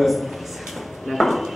Pues, La-